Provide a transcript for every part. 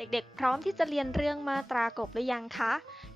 เด็กๆ พร้อมที่จะเรียนเรื่องมาตรากบหรือยังคะ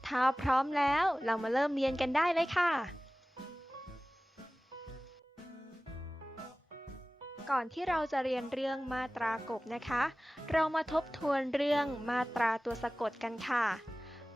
ถ้าพร้อมแล้วเรามาเริ่มเรียนกันได้เลยค่ะ ก่อนที่เราจะเรียนเรื่องมาตรากบนะคะ เรามาทบทวนเรื่องมาตราตัวสะกดกันค่ะ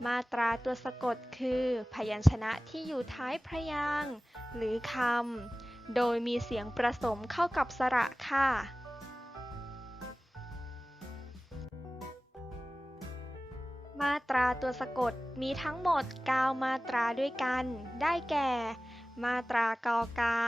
มาตราตัวสะกดคือ พยัญชนะที่อยู่ท้ายพยางค์หรือคำโดยมีเสียงผสมเข้ากับสระค่ะ มาตราตัวสะกดมีทั้งหมด 9 มาตราด้วยกัน ได้แก่ มาตรากอกา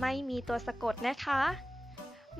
ไม่มีตัวสะกดนะคะ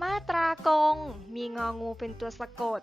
มาตรากง มีงองูเป็นตัวสะกด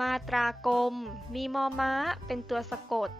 มาตรากลม มีมอม้าเป็นตัวสะกด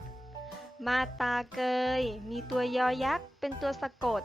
มาตราเกย มีตัวยอยักษ์เป็นตัวสะกด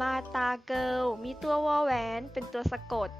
มาตราเกิลมีตัววอแหวนเป็นตัวสะกด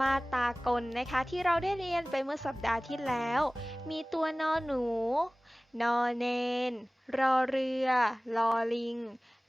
มาตากลนะคะ ที่เราได้เรียนไปเมื่อสัปดาห์ที่แล้ว มีตัวนอหนู นอเนน รอเรือ ลอลิง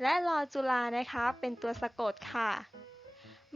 และลอจุลานะคะ เป็นตัวสะกดค่ะ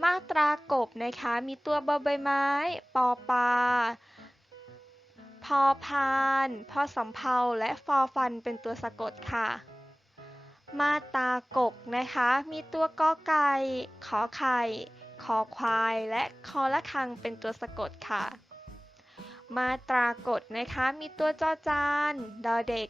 มาตรากบนะคะ มีตัวบอใบไม้ ปอปลาพอพานพอสำเภาและฟอฟันเป็นตัวสะกดค่ะ มาตากกนะคะ มีตัวกอไก่ ขอไข่ คอควายและคอละคังเป็นตัวสะกดค่ะ มาตรากฎนะคะมีตัวจอจานดอเด็ก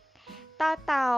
ต่อเต่า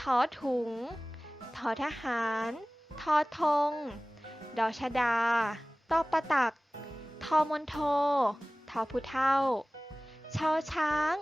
ทอถุงทอทหารทอธงดอชดาตอประตัก ทอมนโท ทอผู้เท่าชอช้าง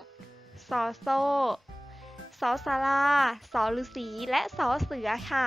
สอโซ่สอสาราสอฤาษีและสอเสือค่ะ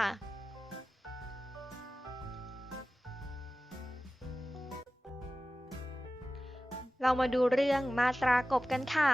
เรามาดูเรื่องมาตรากบกันค่ะ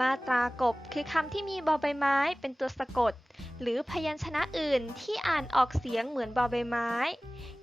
มาตรากบคือคำที่มีบอใบไม้เป็นตัวสะกด หรือพยัญชนะอื่นที่อ่านออกเสียงเหมือนบอใบไม้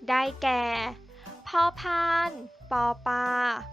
ได้แก่พอพาน ปอปา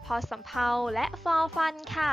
พอสำเภาและฟอฟันค่ะ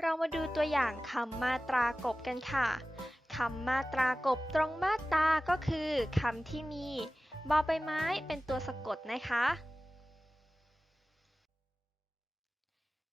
เรามาดูตัวอย่างคำมาตรากบกันค่ะคำมาตรากบตรงมาตราก็คือคำที่มี บอใบไม้เป็นตัวสะกดนะคะ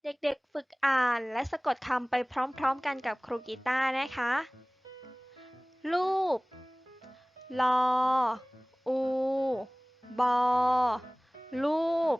เด็กๆฝึกอ่านและสะกดคำไปพร้อมๆกันกับครูกีตาร์นะคะ รูป ลอ อู บอ รูป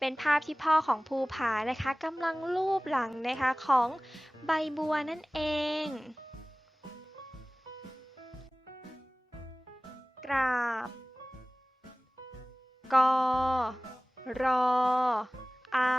เป็นภาพที่พ่อของภูผานะคะกำลังรูปหลังนะคะของใบบัวนั่นเอง ราบ กอ รอ อา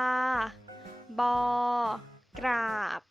บอ กราบ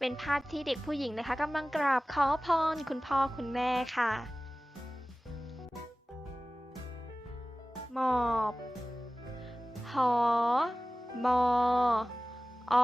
เป็นภาพที่เด็กผู้หญิงนะคะกำลังกราบขอพรคุณพ่อคุณแม่ค่ะ หมอบหอมอ อ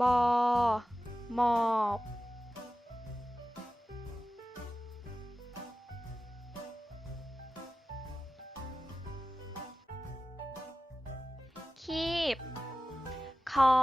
บอ มอบคีบ คอ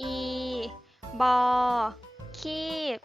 อี บอ คีบ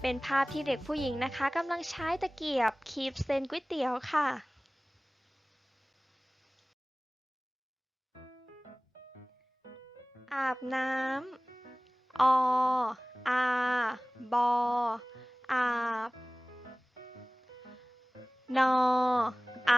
เป็นภาพที่เด็กผู้หญิงนะคะกำลังใช้ตะเกียบคีบเส้นก๋วยเตี๋ยวค่ะ น้ำ ออา บอ อาบ นออ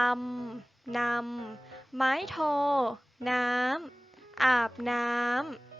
ำนำ ไม้โท น้ำ อาบน้ำ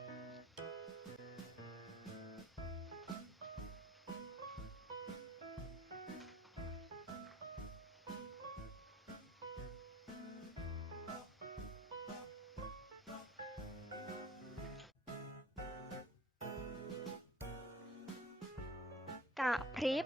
กะพริบ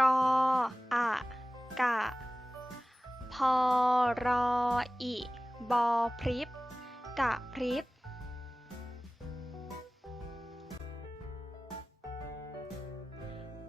กออะกะ พอรออิบอพริบ กะพริบ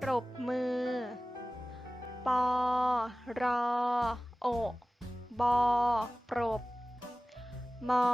ปรบมือ ปอรอโอบอปรบ มอ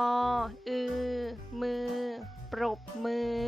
อือ มือ ปรบมือ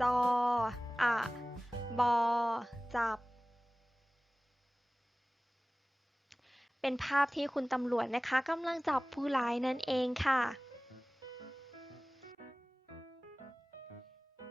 จอ อะ บอ จับ เป็นภาพที่คุณตำรวจนะคะกำลังจับผู้ร้ายนั่นเองค่ะ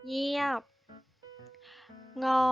เงียบ งอ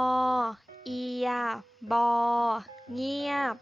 เอีย บอ เงียบ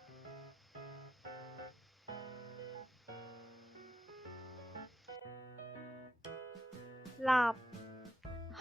หลับ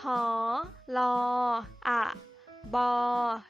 หอลออะบอ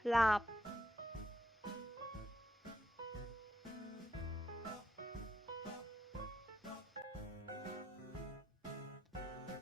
หลับ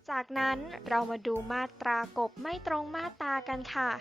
จากนั้นเรามาดูมาตรากบไม่ตรงมาตากันค่ะ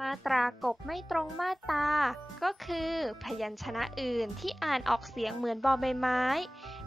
มาตรากบไม่ตรงมาตา ก็คือพยัญชนะอื่นที่อ่านออกเสียงเหมือนบอใบไม้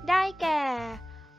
ได้แก่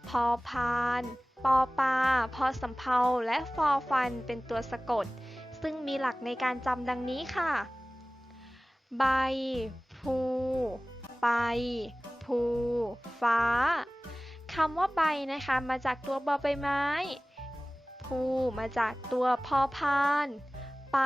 พอพาน ปอปา พอสำเพา และฟอฟันเป็นตัวสะกด ซึ่งมีหลักในการจำดังนี้ค่ะ ใบ ภู ไป ภู ฟ้า คำว่าใบนะคะ มาจากตัวบอใบไม้ ภูมาจากตัวพอพาน ไป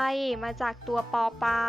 มาจากตัวปอปา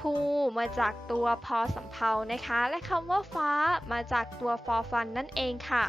ภูมาจากตัวพอสำเพานะคะ และคำว่าฟ้ามาจากตัวฟอฟันนั่นเองค่ะ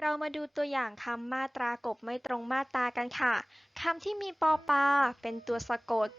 เรามาดูตัวอย่างคำมาตรากบไม่ตรงมาตรากันค่ะ คำที่มีปอปาเป็นตัวสะกด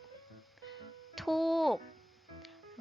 ทูบ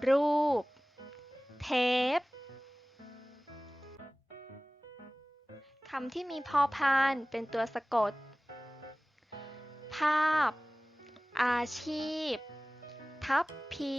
รูป เทป คำที่มีพอพานเป็นตัวสะกด ภาพ อาชีพ ทัพพี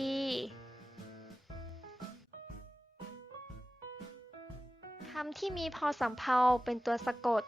ำที่มีพอสำเพาเป็นตัวสะกด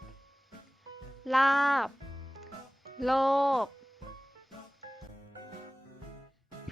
ลาบ โลภ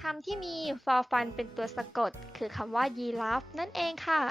คำที่มีฟอฟันเป็นตัวสะกด คือคำว่ายีราฟนั่นเองค่ะ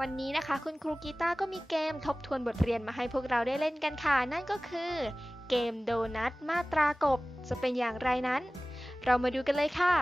วันนี้นะคะคุณครูกีตาร์ก็มีเกมทบทวนบทเรียนมาให้พวกเราได้เล่นกันค่ะ นั่นก็คือเกมโดนัทมาตรากบ จะเป็นอย่างไรนั้น เรามาดูกันเลยค่ะ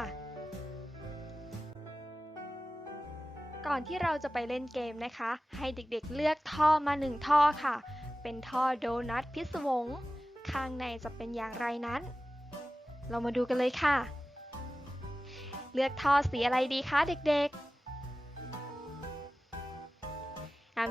ก่อนที่เราจะไปเล่นเกมนะคะ ให้เด็กๆเลือกท่อมาหนึ่งท่อค่ะ เป็นท่อโดนัทพิศวง ข้างในจะเป็นอย่างไรนั้น เรามาดูกันเลยค่ะ เลือกท่อสีอะไรดีคะเด็กๆ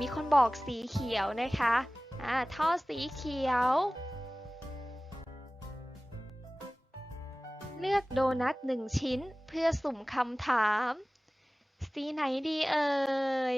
มีคนบอกสีเขียวนะคะอ่าท่อสีเขียว เลือกโดนัทหนึ่งชิ้นเพื่อสุ่มคำถาม สีไหนดีเอ่ย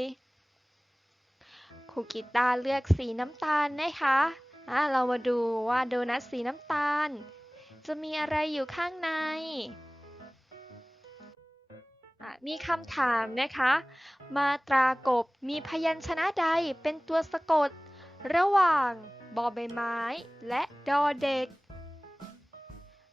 ครูกิตาเลือกสีน้ำตาลนะคะอะเรามาดูว่าโดนัทสีน้ำตาล จะมีอะไรอยู่ข้างในอะมีคำถามนะคะ มาตรากบมีพยัญชนะใดเป็นตัวสะกด ระหว่างบอใบไม้ และดอเด็ก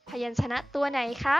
พยัญชนะตัวไหนคะ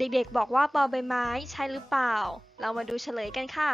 เด็กๆบอกว่าบอใบไม้ใช่หรือเปล่า เรามาดูเฉลยกันค่ะ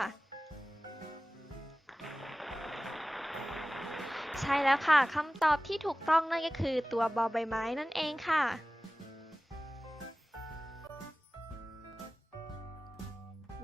ใช่แล้วค่ะคำตอบที่ถูกต้องนั่นก็คือตัวบอใบไม้นั่นเองค่ะ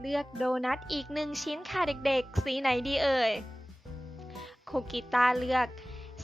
เลือกโดนัทอีกหนึ่งชิ้นค่ะเด็กๆ สีไหนดีเอ่ยครูกีตาเลือก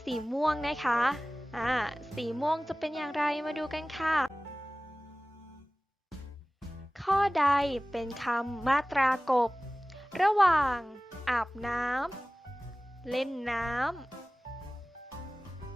สีม่วงนะคะ อ่า สีม่วงจะเป็นอย่างไรมาดูกันค่ะ ข้อใดเป็นคำมาตรากบ ระหว่าง อาบน้ำเล่นน้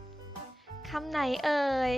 ำคำไหนเอ่ย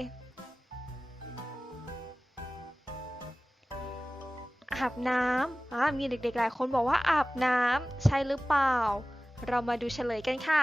อาบน้ำอ่ามีเด็กๆหลายคนบอกว่าอาบน้ำใช่หรือเปล่า เรามาดูเฉลยกันค่ะ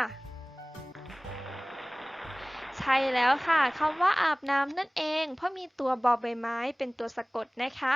ใช่แล้วค่ะคำว่าอาบน้ำนั่นเอง เพราะมีตัวบอใบไม้เป็นตัวสะกดนะคะ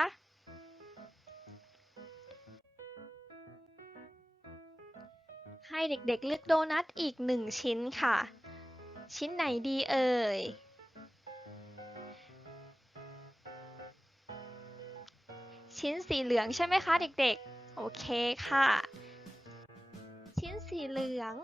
ให้เด็กๆเลือกโดนัทอีกหนึ่งชิ้นค่ะ ชิ้นไหนดีเอ่ย ชิ้นสีเหลืองใช่ไหมคะ เด็กๆ โอเคค่ะ ชิ้นสีเหลือง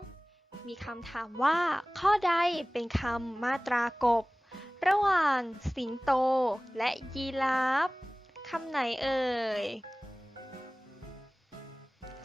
มีคำถามว่า ข้อใดเป็นคำมาตรากบ ระหว่างสิงโตและยีราฟคำไหนเอ่ย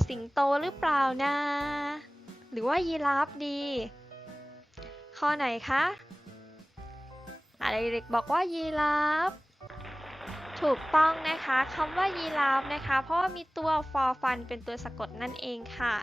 สิงโตหรือเปล่านะ หรือว่ายีราฟดี ข้อไหนคะอะไรเด็กบอกว่ายีราฟถูกต้องนะคะคำว่ายีราฟนะคะ เพราะว่ามีตัวฟอฟันเป็นตัวสะกดนั่นเองค่ะ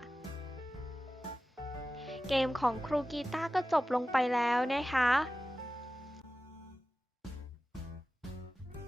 เกมของครูกีตาร์ก็จบลงไปแล้วนะคะ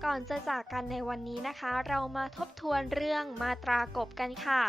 ก่อนจะจากกันในวันนี้นะคะ เรามาทบทวนเรื่องมาตรากบกันค่ะ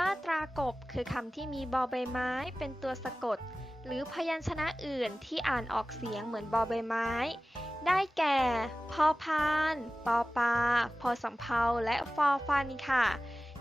มาตรากบคือคำที่มีบอใบไม้เป็นตัวสะกด หรือพยัญชนะอื่นที่อ่านออกเสียงเหมือนบอใบไม้ ได้แก่ พอพาน ปอปา พอสำเพาและฟอฟันค่ะ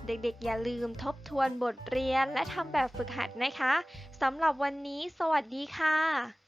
เด็กๆ อย่าลืมทบทวนบทเรียนและทำแบบฝึกหัดนะคะสำหรับวันนี้ สวัสดีค่ะ